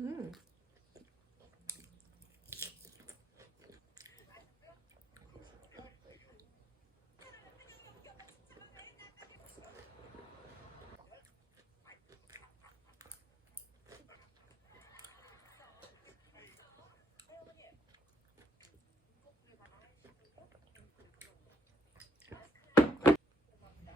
음.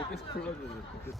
이렇게 스콜라도 이렇게.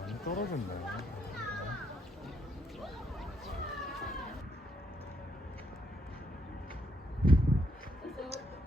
많이 떨어졌네.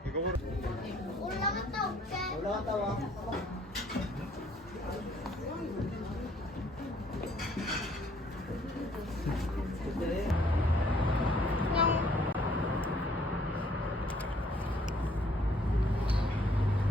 이거 올라갔다 올게.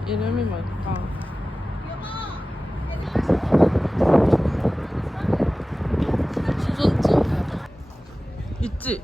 이름이 뭘까? 수전지 있지?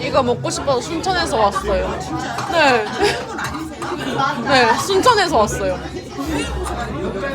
이거 먹고 싶어서 순천에서 왔어요. 네. 네, 순천에서 왔어요.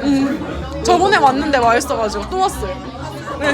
음, 저번에 왔는데 맛있어가지고 또 왔어요. 네.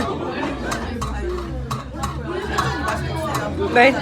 네.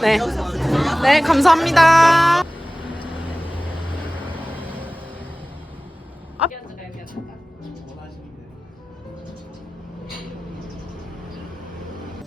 네. 네, 감사합니다. 앞.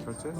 결제?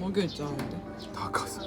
먹여 있지 않은데? 닭가슴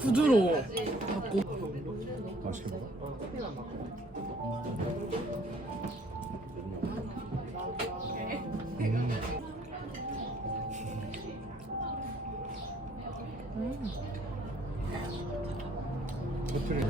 부드러워. 맛있게 먹어? 커플이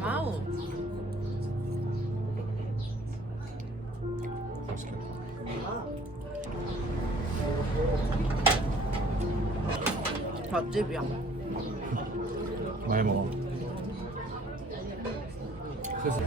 마우. 맛있겠 다. 맛집이야. 많이 먹어. 그래서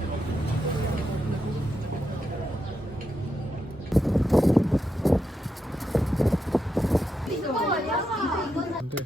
근데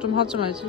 좀 하지 말지.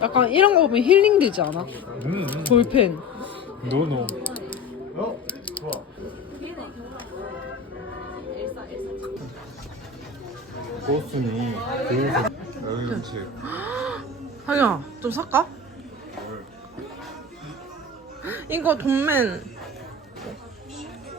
약간 이런 거 보면 힐링 되지 않아? 음, 볼펜. 노노. 고순이 그래서 여기 음식 하기야, 좀 살까? 이거 돈맨.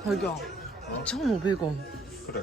자기야, 2,500원. 그래.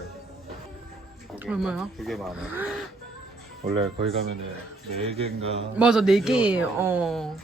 그게, 얼마야? 그게 많아. 원래 거기 가면은 네 개인가. 맞아, 4개예요. 어.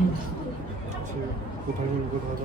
그 달고 닫아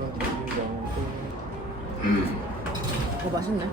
어, 맛있네.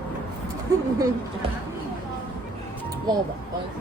먹어봐. 맛있어.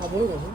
다 보이거든?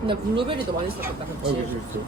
근데 블루베리도 맛있었겠다, 그치? 있어.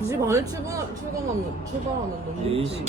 2시 반에 출근, 출근하면, 출발하면 너무 늦지.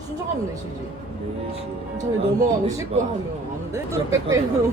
순서가면 4시지. 4시. 저희 넘어가고 씻고 하면 안 돼? 또 빽빽으로.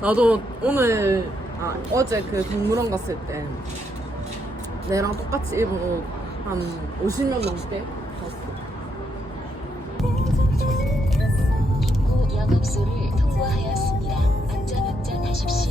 나도 오늘, 아, 어제 그 동물원 갔을 때, 내랑 똑같이 입은 옷한 50명 넘게 봤어. 입구 영업소를 통과하였습니다. 안전운전하십시오.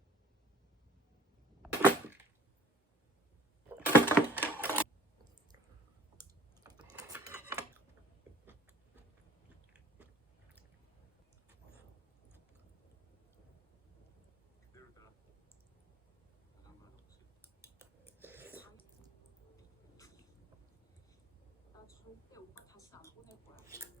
그때 오빠 다시 안 보낼 거야.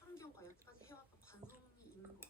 환경과 여태까지 해왔던 반성이 있는 거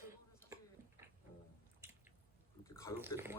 그거를 사실 그렇게 가볍게 동화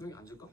여기 앉을까?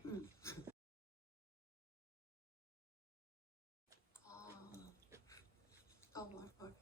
아나말 말.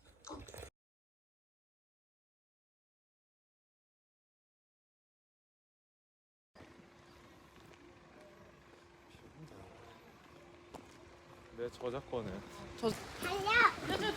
내 저작권에 달려!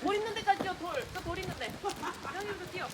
돌 있는 데까지 뛰어 돌. 저돌 있는데. 형님도 뛰어.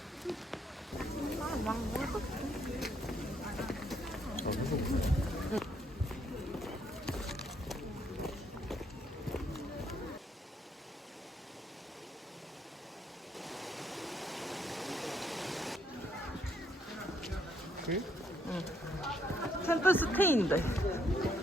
텐트 스테이인데.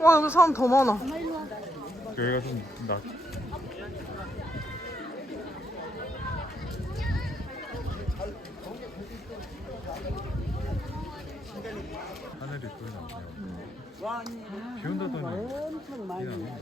와 여기 사람 더 많아. 여기가 좀 낫. 하늘이 보이지 않네요. 비 온다더니 안 온다.